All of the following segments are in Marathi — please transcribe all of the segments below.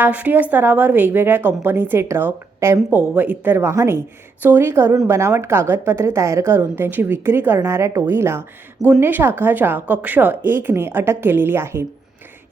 राष्ट्रीय स्तरावर वेगवेगळ्या कंपनीचे ट्रक टेम्पो व इतर वाहने चोरी करून बनावट कागदपत्रे तयार करून त्यांची विक्री करणाऱ्या टोळीला गुन्हे शाखाच्या कक्ष एकने अटक केलेली आहे.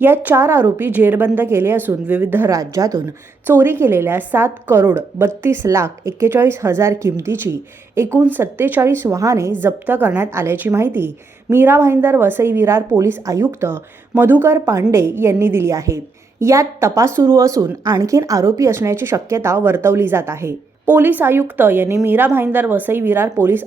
यात चार आरोपी जेरबंद केले असून विविध राज्यातून चोरी केलेल्या सात करोड बत्तीस लाख एक्केचाळीस हजार किमतीची एकूण सत्तेचाळीस वाहने जप्त करण्यात आल्याची माहिती मीरा भाईंदर वसई विरार पोलीस आयुक्त मधुकर पांडे यांनी दिली आहे. यात तपास सुरू असून आणखीन आरोपी असण्याची शक्यता वर्तवली जात आहे. पोलीस आयुक्त यांनी मीरा भाईंदर वसई विरार पोलीस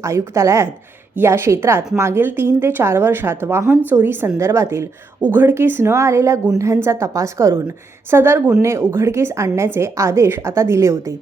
आयुक्तालयात या क्षेत्रात मागील तीन ते चार वर्षात वाहन चोरी संदर्भातील उघडकीस न आलेल्या गुन्ह्यांचा तपास करून सदर गुन्हे उघडकीस आणण्याचे आदेश आता दिले होते.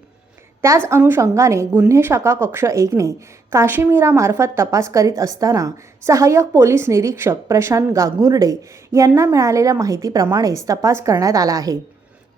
त्याच अनुषंगाने गुन्हे शाखा कक्ष एकने काशीमीरामार्फत तपास करीत असताना सहाय्यक पोलीस निरीक्षक प्रशांत गांगुर्डे यांना मिळालेल्या माहितीप्रमाणेच तपास करण्यात आला आहे.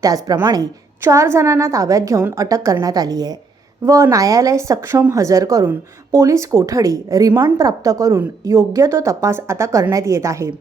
त्याचप्रमाणे चार जणांना ताब्यात घेऊन अटक करण्यात आली आहे व न्यायालय सक्षम हजर करून पोलीस कोठडी रिमांड प्राप्त करून योग्य तो तपास आता करण्यात येत आहे.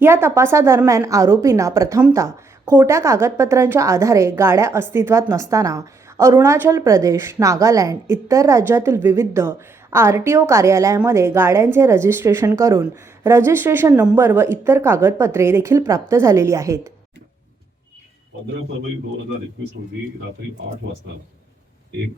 या तपासादरम्यान आरोपींना प्रथमतः खोट्या कागदपत्रांच्या आधारे गाड्या अस्तित्वात नसताना अरुणाचल प्रदेश नागालँड इतर राज्यातील विविध आर टी ओ कार्यालयामध्ये गाड्यांचे रजिस्ट्रेशन करून रजिस्ट्रेशन नंबर व इतर कागदपत्रे देखील प्राप्त झालेली आहेत. पंधरा फरवरी दोन हजार एकवीस रोजी रात्री आठ वाजता एक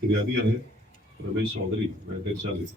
फिर्यादी आहे रमेश चौधरी वय चाळीस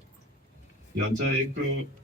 यांचा एक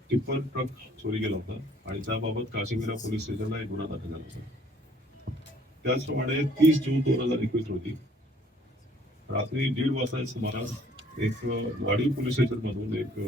टिप्पर ट्रक चोरी गेला होता आणि त्याबाबत काशीमिरा पोलीस स्टेशनला एक गुन्हा दाखल झाला होता. त्याचप्रमाणे तीस जून दोन हजार एकवीस रोजी रात्री दीड वाजता सुमारास एक वाडी पोलीस स्टेशन मधून एक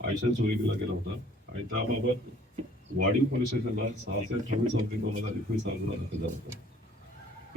अ, चोरी केला गेला होता. आणि त्याबाबत वाडी पोलीस स्टेशनला सहाशे अठ्ठावीस ऑब्लिक दोन हजार एकवीस हा दाखल झाला होता.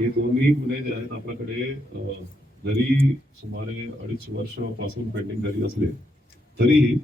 हे दोन्ही गुन्हे जे आहेत आपल्याकडे जरी सुमारे अडीच वर्षापासून पेंडिंग जरी असले तरीही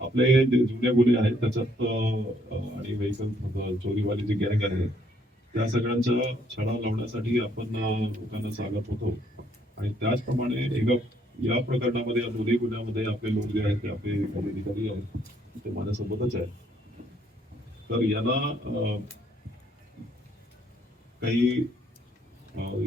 आपले जे जुने गुन्हे आहेत त्याच्यात आणि व्हेकल चोरीवाली जी गँग आहे त्या सगळ्यांचा छडा लावण्यासाठी आपण लोकांना सांगत होतो. आणि त्याचप्रमाणे एका या प्रकरणामध्ये या दोन्ही गुन्ह्यामध्ये आपले लोक जे आहेत ते आपले पदाधिकारी आहेत ते माझ्यासोबतच आहेत. तर यांना काही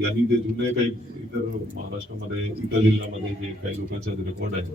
यांनी जे जुने काही इतर महाराष्ट्रामध्ये इतर जिल्ह्यामध्ये जे काही लोकांचे रेकॉर्ड आहे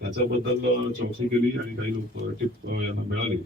त्याच्याबद्दल चौकशी केली आणि काही लोक टिप यांना मिळाली.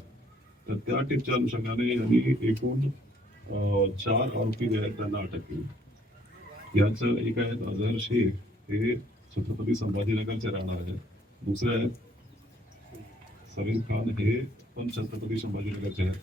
तर त्या टिपच्या अनुषंगाने यांनी एकूण चार आरोपी जे आहेत त्यांना अटक केली. याचं एक आहेत अझहर शेख हे छत्रपती संभाजीनगरचे राहणार आहेत. दुसरे आहेत सलीम खान हे पण छत्रपती संभाजीनगरचे आहेत.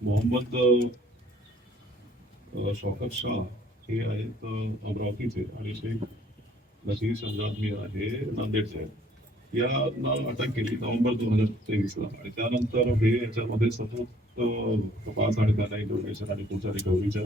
मोहम्मद शौकत शाह हे आहेत अमरावतीचे आणि शेख नशीर शहजाद मीर हे नांदेडचे आहेत. यांना अटक केली नोव्हेंबर दोन हजार तेवीसला आणि त्यानंतर हे याच्यामध्ये सतत तो तपास आणि त्यांना इंटरोगेशन आणि पुढच्या रिकव्हरीच्या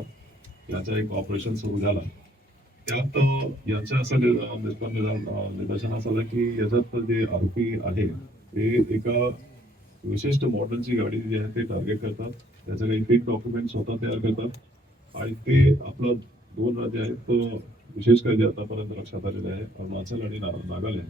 याचा एक ऑपरेशन सुरू झाला. त्यात अ, असं नि- निष्पन्न झालं- निदर्शनास आलं की याच्यात जे आरोपी आहे ते एका विशिष्ट मॉडर्नची गाडी जी आहे ते टार्गेट करतात. त्याचं काही फेक डॉक्युमेंट स्वतः तयार करतात. आणि ते आपलं दोन राज्य आहेत तो विशेष काही जे आतापर्यंत लक्षात आलेले आहे अरुणाचल आणि ना- नागालँड.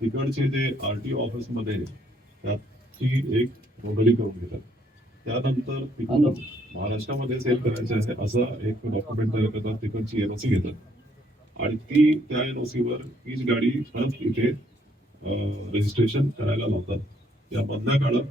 तिकडचे जे आर टी ऑफिसमध्ये त्याची एक नोंदणी करून घेतात. त्यानंतर तिकडून महाराष्ट्रामध्ये सेल करायचे आहे असा एक डॉक्युमेंट तयार करतात तिकडची एनओसी घेतात. आणि ती त्या एनओसी वर हीच गाडी परत इथे रजिस्ट्रेशन करायला लावतात. या मधल्या काळात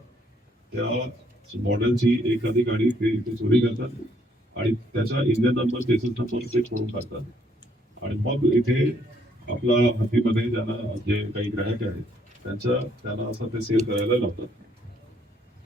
त्या मॉडेलची एखादी गाडी ते इथे चोरी करतात आणि त्याच्या इंडियन नंबर स्टेशन नंबर ते फोडून टाकतात आणि मग इथे आपला हद्दीमध्ये ज्यांना जे काही ग्राहक आहेत त्यांच्या त्यांना असं ते सेल करायला लावतात.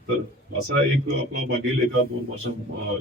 तर असा एक आपला मागील एका दोन वर्षा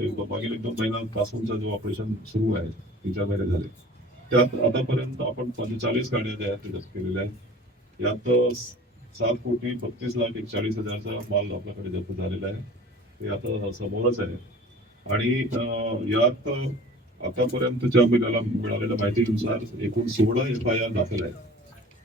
एक मागील एक दोन महिन्यांपासूनचा जो ऑपरेशन सुरू आहे तीन चार महिने झाले. त्यात आतापर्यंत आपण पंचेचाळीस गाड्या ज्या आहेत केलेल्या आहेत. यात सात कोटी बत्तीस लाख एकचाळीस हजारचा माल आपल्याकडे जप्त झालेला आहे. ते आता समोरच आहे. आणि यात आतापर्यंतच्या आपल्याला मिळालेल्या माहितीनुसार एकूण सोळा एफ आय आर दाखल आहेत.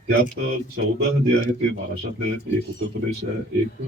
त्यात चौदा जे आहे ते महाराष्ट्रातले आहेत. एक उत्तर प्रदेश आहे एक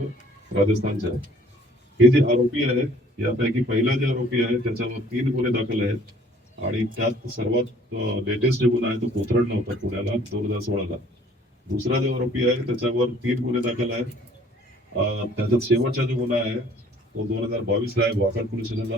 राजस्थानचे आहे हे जे आरोपी आहेत यापैकी पहिला जे आरोपी आहे त्याच्यावर तीन गुन्हे दाखल आहेत. आणि त्यात सर्वात लेटेस्ट जे गुन्हा आहे तो कोथरड नव्हता पुण्याला दोन हजार सोळाला. दुसरा जो आरोपी आहे त्याच्यावर तीन गुन्हे दाखल आहेत. त्याचा त्याच्यात शेवटचा जो गुन्हा आहे तो दोन हजार बावीस ला आहे वाकड पोलीस स्टेशनला.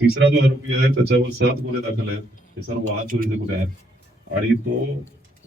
तिसरा जो आरोपी आहे त्याच्यावर सात गुन्हे दाखल आहेत. हे सर्व वाहन चोरीचे गुन्हे आहेत. आणि तो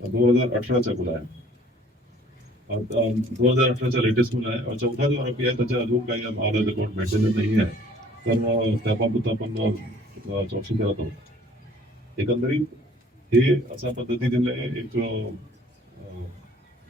दोन हजार अठराचा गुन्हा आहे. दोन हजार अठराचा लेटेस्ट गुन्हा आहे चौथा जो आरोपी आहे त्याच्या अजून काही आधार रेकॉर्ड भेटलेलं नाही आहे. तर अं, त्याबाबत आपण चौकशी करत आहोत. एकंदरीत हे अशा पद्धतीने एक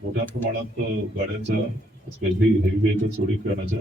मोठ्या प्रमाणात गाड्यांचा स्पेशली हेवी व्हेकल चोरी करण्याचा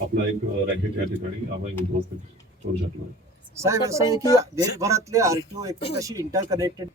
आपला एक रॅकेट या ठिकाणी आम्ही उद्ध्वस्त करू शकलो. साहेब असं आहे की देशभरातले आरटीओ एकमेकाशी इंटरकनेक्टेड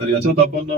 तर याच्यात आपण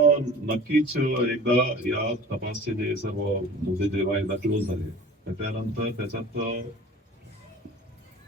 नक्कीच एकदा या तपासचे जे सर्व मुद्दे जेव्हा एकदा क्लोज झाले तर त्यानंतर त्याच्यात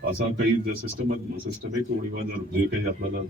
असा काही सिस्टम सिस्टमिक उणीवा जर जे काही आपल्याला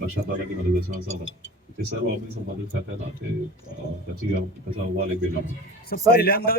लक्षात आलं की निर्देशन असं ते सर्व आपण संबंधित खात्याला ते त्याची त्याचा अहवाल एक दिला पहिल्यांदा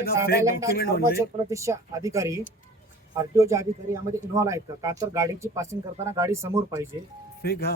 अधिकारी आरटीओचे अधिकारी यामध्ये इन्व्हॉल्व आहेत का? का तर गाडीची पासिंग करताना गाडी समोर पाहिजे.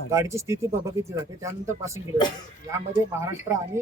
गाडीची स्थिती बघितली जाते त्यानंतर पासिंग केली जाते. यामध्ये महाराष्ट्र आणि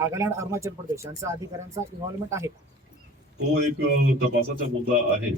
नागालँड अरुणाचल प्रदेश यांचा अधिकाऱ्यांचा इन्व्हॉल्वमेंट आहे का? तो एक तपासाचा मुद्दा आहे.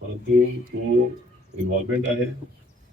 परंतु तो इन्व्हॉल्वमेंट आहे.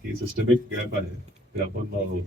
की सिस्टमिक गॅप आहे. ते आपण अं,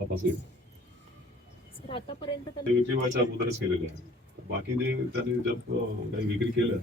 तपासूया. सर आतापर्यंत ते त्यांनी विक्री व्हायच्या अगोदरच केलेले आहे. बाकी जे त्यांनी जब अं, काही विक्री केलं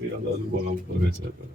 ते आता अजून बघा- बघायचं आहे. आपल्याला.